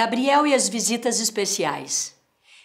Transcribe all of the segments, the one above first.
Gabriel e as visitas especiais.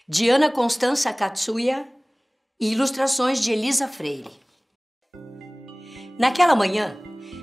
Diana Constança Katsuya e ilustrações de Elisa Freire. Naquela manhã,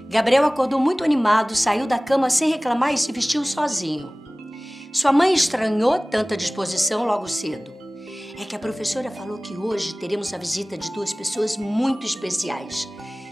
Gabriel acordou muito animado, saiu da cama sem reclamar e se vestiu sozinho. Sua mãe estranhou tanta disposição logo cedo. É que a professora falou que hoje teremos a visita de duas pessoas muito especiais.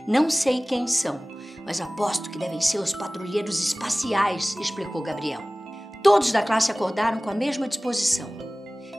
Não sei quem são, mas aposto que devem ser os patrulheiros espaciais, explicou Gabriel. Todos da classe acordaram com a mesma disposição.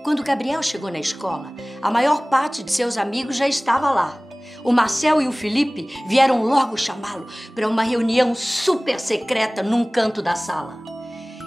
Quando Gabriel chegou na escola, a maior parte de seus amigos já estava lá. O Marcel e o Felipe vieram logo chamá-lo para uma reunião super secreta num canto da sala.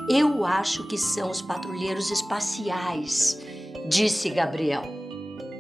Eu acho que são os patrulheiros espaciais, disse Gabriel.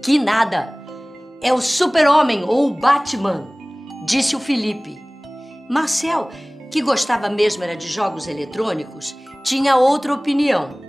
Que nada! É o Super-Homem ou o Batman, disse o Felipe. Marcel, que gostava mesmo era de jogos eletrônicos, tinha outra opinião.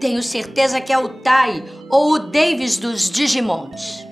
Tenho certeza que é o Tai ou o Davis dos Digimons.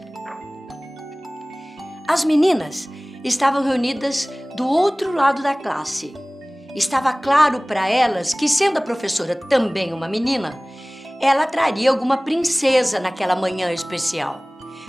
As meninas estavam reunidas do outro lado da classe. Estava claro para elas que, sendo a professora também uma menina, ela traria alguma princesa naquela manhã especial.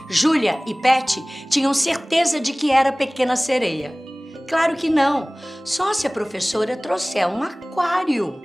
Júlia e Pet tinham certeza de que era pequena sereia. Claro que não, só se a professora trouxer um aquário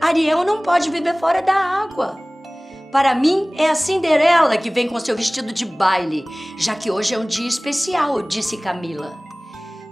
Ariel não pode viver fora da água. Para mim, é a Cinderela que vem com seu vestido de baile, já que hoje é um dia especial, disse Camila.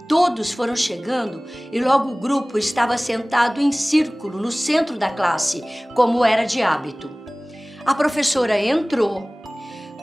Todos foram chegando e logo o grupo estava sentado em círculo no centro da classe, como era de hábito. A professora entrou,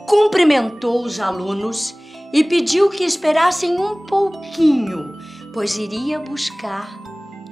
cumprimentou os alunos e pediu que esperassem um pouquinho, pois iria buscar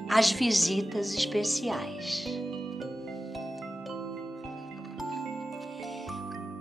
as visitas especiais.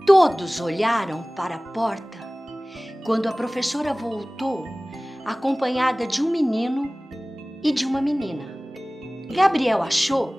Todos olharam para a porta quando a professora voltou, acompanhada de um menino e de uma menina. Gabriel achou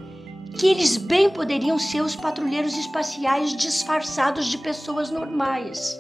que eles bem poderiam ser os patrulheiros espaciais disfarçados de pessoas normais.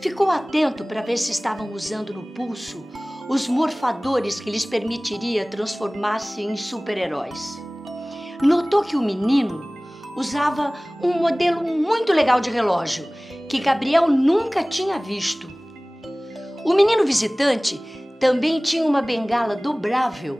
Ficou atento para ver se estavam usando no pulso os morfadores que lhes permitiria transformar-se em super-heróis. Notou que o menino usava um modelo muito legal de relógio que Gabriel nunca tinha visto. O menino visitante também tinha uma bengala dobrável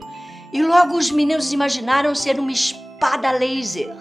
e logo os meninos imaginaram ser uma espada laser.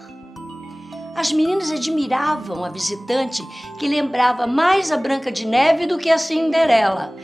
As meninas admiravam a visitante que lembrava mais a Branca de Neve do que a Cinderela.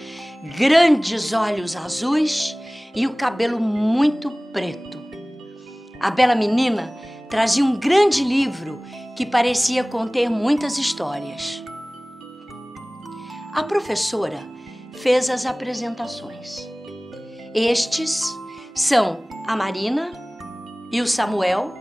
Grandes olhos azuis e o cabelo muito preto. A bela menina trazia um grande livro que parecia conter muitas histórias. A professora fez as apresentações. Estes são a Marina e o Samuel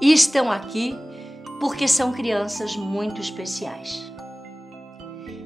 e estão aqui porque são crianças muito especiais.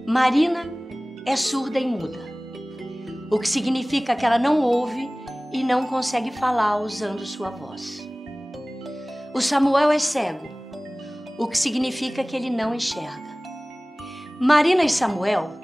Marina é surda e muda, o que significa que ela não ouve e não consegue falar usando sua voz. O Samuel é cego, o que significa que ele não enxerga. Marina e Samuel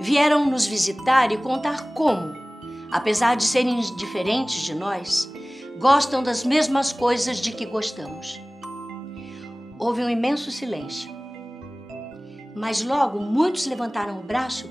vieram nos visitar e contar como, apesar de serem diferentes de nós, gostam das mesmas coisas de que gostamos. Houve um imenso silêncio. Mas logo muitos levantaram o braço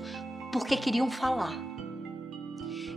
porque queriam falar.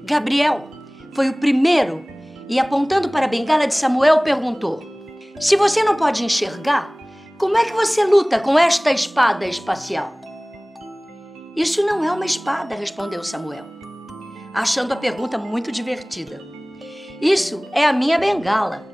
Gabriel foi o primeiro e, apontando para a bengala de Samuel, perguntou: se você não pode enxergar, como é que você luta com esta espada espacial? Isso não é uma espada, respondeu Samuel, achando a pergunta muito divertida. Isso é a minha bengala.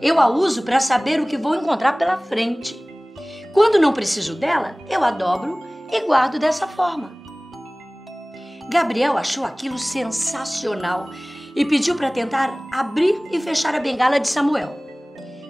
Eu a uso para saber o que vou encontrar pela frente. Quando não preciso dela, eu a dobro e guardo dessa forma. Gabriel achou aquilo sensacional e pediu para tentar abrir e fechar a bengala de Samuel.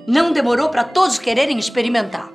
Não demorou para todos quererem experimentar.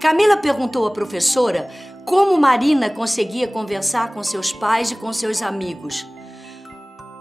Camila perguntou à professora como Marina conseguia conversar com seus pais e com seus amigos.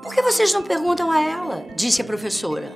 Por que vocês não perguntam a ela? disse a professora.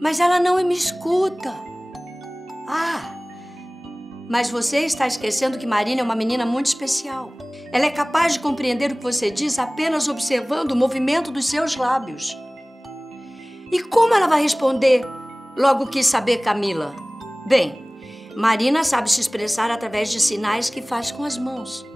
Mas ela não me escuta. Ah, mas você está esquecendo que Marina é uma menina muito especial. Ela é capaz de compreender o que você diz apenas observando o movimento dos seus lábios. E como ela vai responder Logo quis saber Camila. Bem, Marina sabe se expressar através de sinais que faz com as mãos.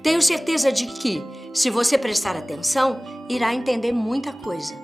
Tenho certeza de que, se você prestar atenção, irá entender muita coisa.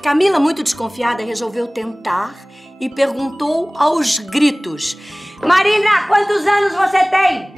Camila, muito desconfiada, resolveu tentar e perguntou aos gritos: Marina, quantos anos você tem?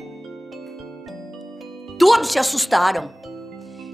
Todos se assustaram.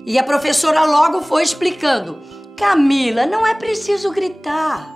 E a professora logo foi explicando: Camila, não é preciso gritar.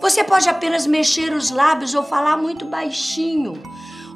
Você pode apenas mexer os lábios ou falar muito baixinho.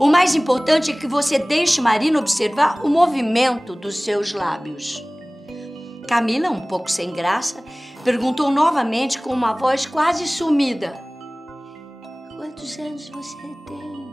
O mais importante é que você deixe Marina observar o movimento dos seus lábios. Camila, um pouco sem graça, perguntou novamente com uma voz quase sumida: Quantos anos você tem?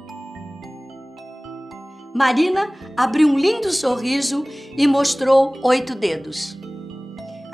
Marina abriu um lindo sorriso e mostrou oito dedos.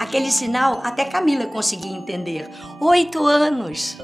Aquele sinal até Camila conseguia entender. Oito anos!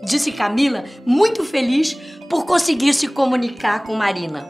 Disse Camila, muito feliz por conseguir se comunicar com Marina.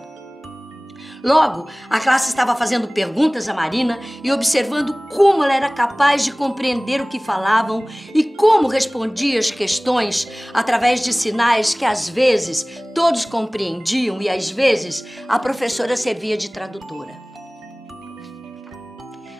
Logo, a classe estava fazendo perguntas a Marina e observando como ela era capaz de compreender o que falavam e como respondia as questões através de sinais que às vezes todos compreendiam e às vezes a professora servia de tradutora.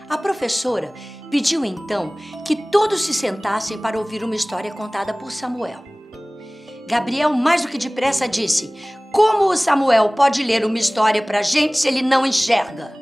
A professora pediu então que todos se sentassem para ouvir uma história contada por Samuel. Gabriel, mais do que depressa, disse: Como o Samuel pode ler uma história para a gente se ele não enxerga?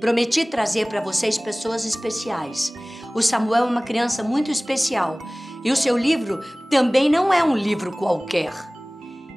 Prometi trazer para vocês pessoas especiais. O Samuel é uma criança muito especial e o seu livro também não é um livro qualquer.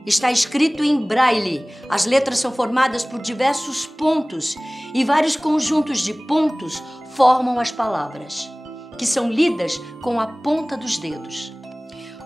Está escrito em braille. As letras são formadas por diversos pontos e vários conjuntos de pontos formam as palavras, que são lidas com a ponta dos dedos.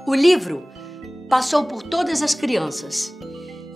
O livro passou por todas as crianças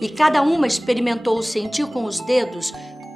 e cada uma experimentou sentir com os dedos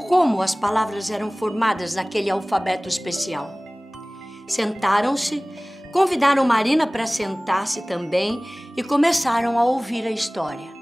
como as palavras eram formadas naquele alfabeto especial. Sentaram-se, convidaram Marina para sentar-se também e começaram a ouvir a história.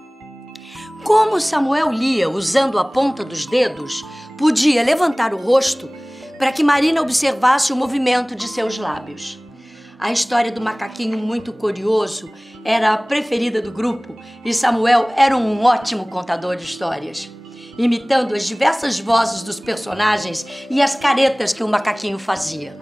Como Samuel lia usando a ponta dos dedos, podia levantar o rosto para que Marina observasse o movimento de seus lábios. A história do macaquinho muito curioso era a preferida do grupo e Samuel era um ótimo contador de histórias, imitando as diversas vozes dos personagens e as caretas que o macaquinho fazia.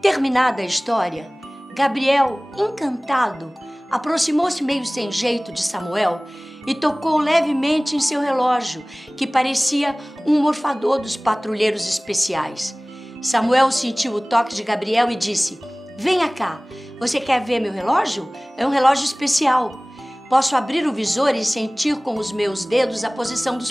Terminada a história, Gabriel, encantado, aproximou-se meio sem jeito de Samuel e tocou levemente em seu relógio, que parecia um morfador dos patrulheiros especiais. Samuel sentiu o toque de Gabriel e disse: Venha cá, você quer ver meu relógio? É um relógio especial. Posso abrir o visor e sentir com os meus dedos a posição dos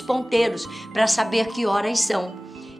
ponteiros para saber que horas são.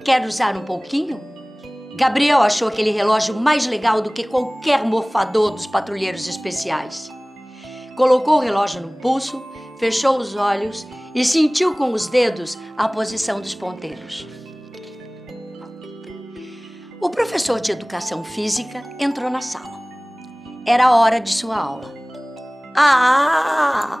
Quer usar um pouquinho? Gabriel achou aquele relógio mais legal do que qualquer morfador dos patrulheiros especiais. Colocou o relógio no pulso, fechou os olhos e sentiu com os dedos a posição dos ponteiros. O professor de educação física entrou na sala. Era hora de sua aula. Ah!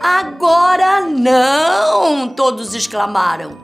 Agora não! Todos exclamaram.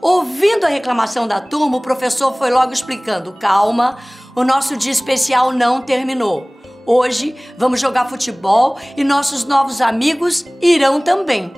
Ouvindo a reclamação da turma, o professor foi logo explicando: calma, o nosso dia especial não terminou. Hoje vamos jogar futebol e nossos novos amigos irão também.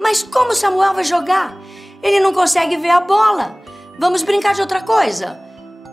Mas como Samuel vai jogar? Ele não consegue ver a bola. Vamos brincar de outra coisa?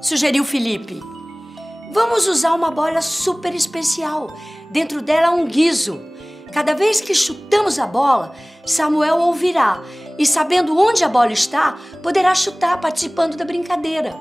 Sugeriu Felipe. Vamos usar uma bola super especial. Dentro dela um guizo. Cada vez que chutamos a bola, Samuel ouvirá e, sabendo onde a bola está, poderá chutar participando da brincadeira.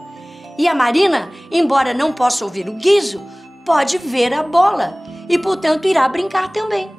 E a Marina, embora não possa ouvir o guizo, pode ver a bola e, portanto, irá brincar também.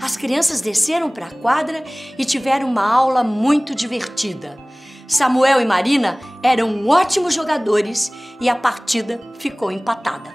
As crianças desceram para a quadra e tiveram uma aula muito divertida. Samuel e Marina eram ótimos jogadores e a partida ficou empatada.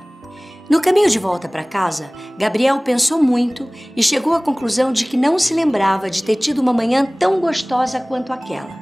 No caminho de volta para casa, Gabriel pensou muito e chegou à conclusão de que não se lembrava de ter tido uma manhã tão gostosa quanto aquela.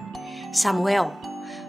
Samuel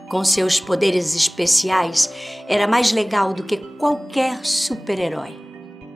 com seus poderes especiais, era mais legal do que qualquer super-herói.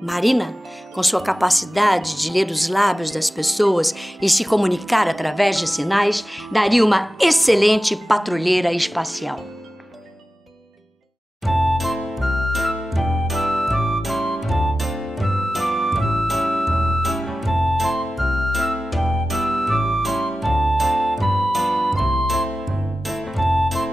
Marina, com sua capacidade de ler os lábios das pessoas e se comunicar através de sinais, daria uma excelente patrulheira espacial.